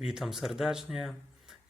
Witam serdecznie.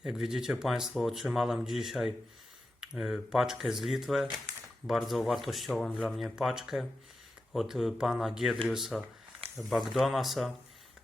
Jak widzicie Państwo, otrzymałem dzisiaj y, paczkę z Litwy. Bardzo wartościową dla mnie paczkę od y, pana Giedriusa Bagdonasa,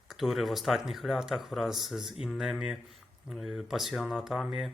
który w ostatnich latach wraz z innymi y, pasjonatami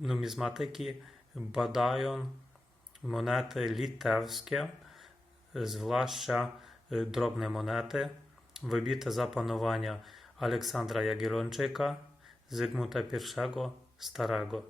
numizmatyki badają monety litewskie, zwłaszcza drobne monety, wybite za panowania Aleksandra Jagiellończyka, Zygmunta I Starego.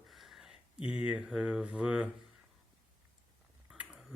I y, w,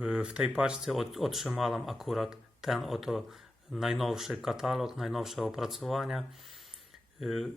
y, w tej paczce otrzymałem akurat ten oto najnowszy katalog, najnowsze opracowania y,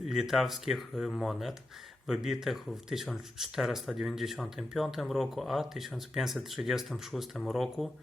litewskich monet wybitych w 1495 roku, a 1536 roku.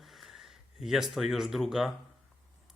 Jest to już druga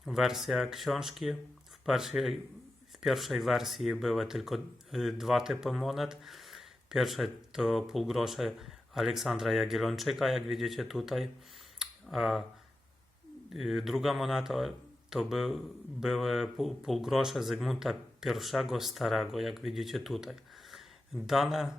wersja książki. W pierwszej, w pierwszej wersji były tylko y, dwa typy monet. Pierwsze to półgrosze Aleksandra Jagiellończyka, jak widzicie tutaj, a y, druga moneta to by, były pół, półgrosze Zygmunta I Starego, jak widzicie tutaj. Dane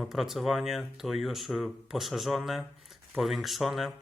opracowanie to już poszerzone, powiększone,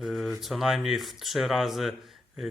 y, co najmniej w trzy razy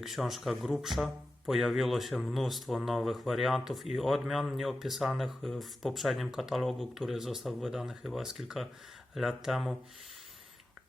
książka grubsza. Pojawiło się mnóstwo nowych wariantów i odmian nieopisanych y, w poprzednim katalogu, który został wydany chyba z kilka lat temu.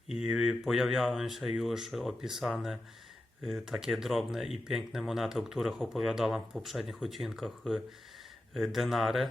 I pojawiają się już opisane y, takie drobne i piękne monety, o których opowiadałem w poprzednich odcinkach. y, y, Denary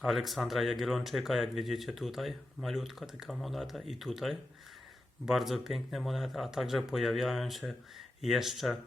Aleksandra Jagiellończyka, jak widzicie tutaj, malutka taka moneta i tutaj bardzo piękne monety, a także pojawiają się jeszcze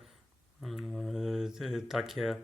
y, takie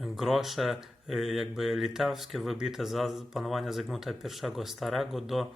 grosze y, jakby litewskie wybite za panowania Zygmunta I Starego do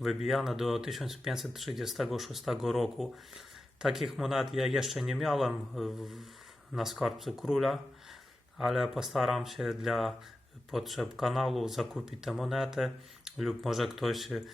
wybijane do 1536 roku. Takich monet ja jeszcze nie miałem na skarbcu króla, ale postaram się dla potrzeb kanału zakupić te monety lub może ktoś y,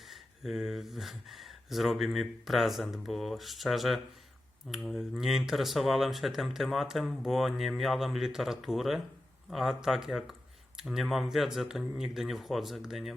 y, zrobi mi prezent, bo szczerze y, nie interesowałem się tym tematem, bo nie miałem literatury, a tak jak nie mam wiedzy, to nigdy nie wchodzę, gdy nie,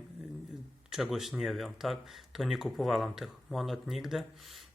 czegoś nie wiem, tak? To nie kupowałem tych monet nigdy.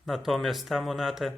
Natomiast te monety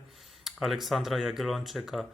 Aleksandra Jagiellończyka,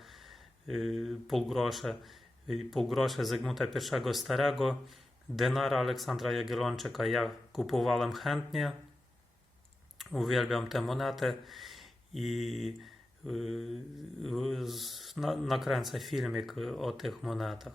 y, półgrosze, y, półgrosze Zygmunta I Starego, denara Aleksandra Jagiellończyka ja kupowałem chętnie. Uwielbiam te monety i nakręcę filmik o tych monetach.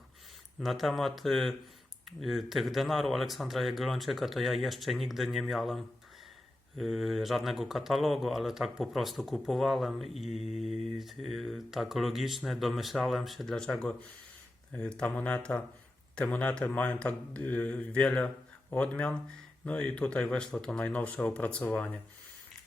Na temat y, y, tych denarów Aleksandra Jagiellończyka to ja jeszcze nigdy nie miałem y, żadnego katalogu, ale tak po prostu kupowałem i y, tak logicznie domyślałem się, dlaczego y, ta moneta, te monety mają tak y, wiele odmian. No i tutaj weszło to najnowsze opracowanie.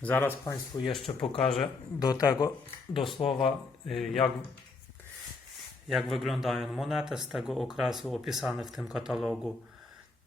Zaraz Państwu jeszcze pokażę do tego, do słowa, y, jak, jak wyglądają monety z tego okresu opisane w tym katalogu.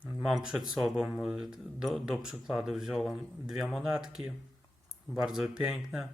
Mam przed sobą, y, do, do przykładu wziąłem dwie monetki, bardzo piękne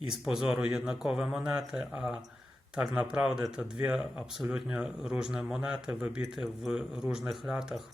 i z pozoru jednakowe monety, a tak naprawdę to dwie absolutnie różne monety wybite w różnych latach.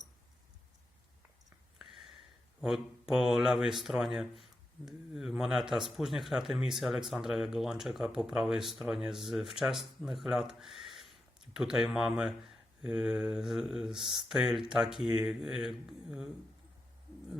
Od, po lewej stronie moneta z późnych lat emisji Aleksandra Jagiellończyka, po prawej stronie z wczesnych lat. Tutaj mamy y, styl taki y,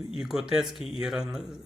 y, i gotycki, i,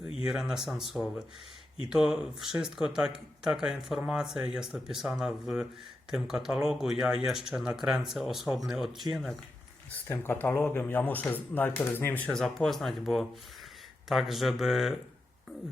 i renesansowy. I to wszystko, tak, taka informacja jest opisana w tym katalogu. Ja jeszcze nakręcę osobny odcinek z tym katalogiem. Ja muszę najpierw z nim się zapoznać, bo tak, żeby,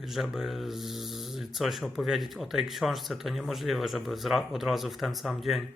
żeby z, coś opowiedzieć o tej książce, to niemożliwe, żeby zra, od razu w ten sam dzień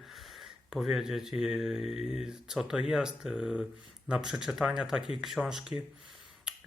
powiedzieć, i, i co to jest. y, Na przeczytanie takiej książki,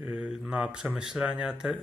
y, na przemyślenie te,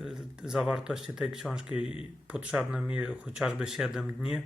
zawartości tej książki potrzebne mi chociażby 7 dni.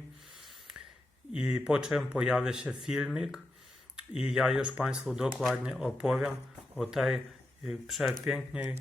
I po czym pojawia się filmik, i ja już Państwu dokładnie opowiem o tej y, przepięknej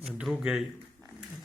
drugiej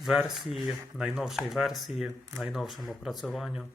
wersji, najnowszej wersji, najnowszym opracowaniu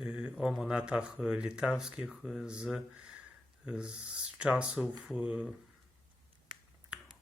y, o monetach litewskich z, z czasów y,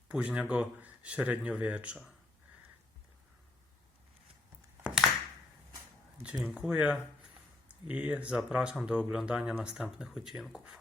późnego średniowiecza. Dziękuję i zapraszam do oglądania następnych odcinków.